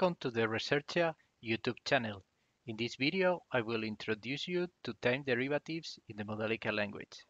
Welcome to the Resairchia YouTube channel. In this video, I will introduce you to time derivatives in the Modelica language.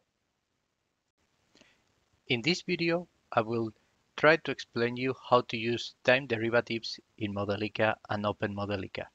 In this video, I will try to explain you how to use time derivatives in Modelica and Open Modelica.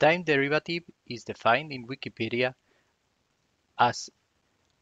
Time derivative is defined in Wikipedia as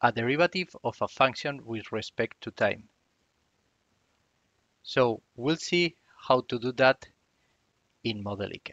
a derivative of a function with respect to time. So we'll see how to do that in Modelica.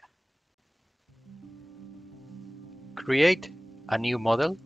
Create a new model.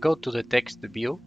Go to the text view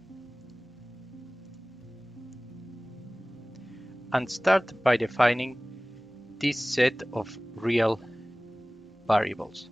and start by defining this set of real variables.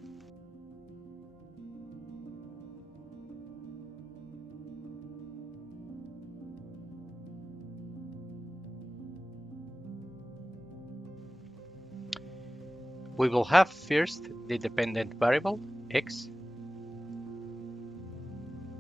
We will have first the dependent variable x,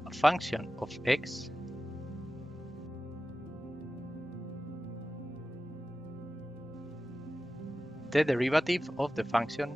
a function of x, the derivative of the function,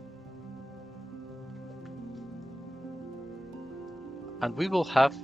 and we will have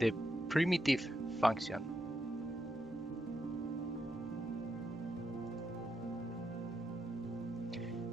the primitive function.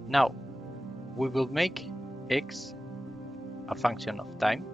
Now, we will make x a function of time.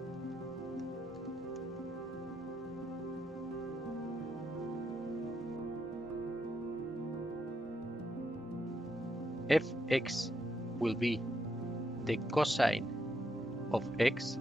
fx will be the cosine of x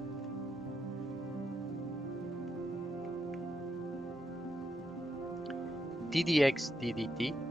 ddx ddt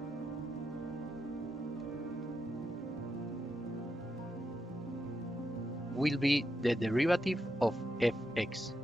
will be the derivative of fx.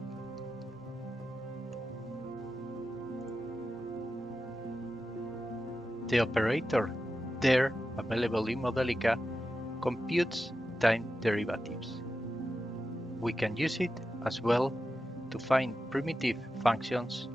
The operator der available in Modelica computes time derivatives. We can use it as well to find primitive functions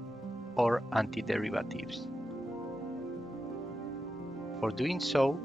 or antiderivatives. For doing so,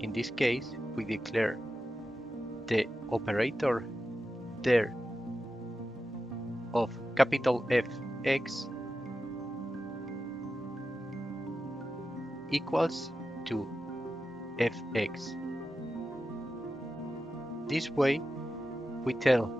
in this case, we declare the operator der of capital Fx equals to Fx. This way, we tell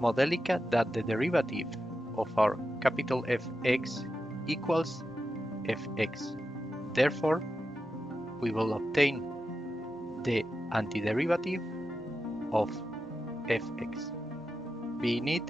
Modelica that the derivative of our capital Fx equals Fx. Therefore, we will obtain the antiderivative of fx, We need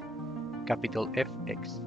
capital Fx.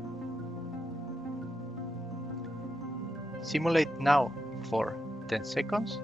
Simulate now for 10 seconds.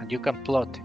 And you can plot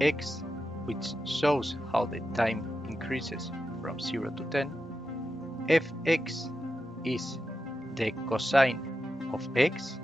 x which shows how the time increases from 0 to 10 fx is the cosine of x.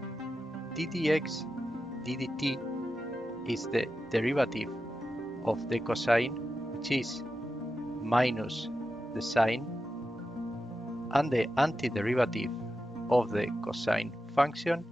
Ddx ddt is the derivative of the cosine, which is minus the sine, and the antiderivative of the cosine function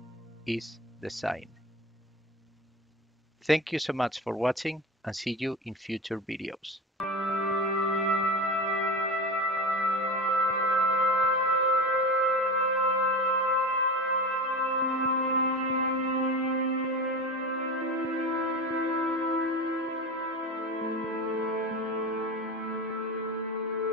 is the sine. Thank you so much for watching and see you in future videos.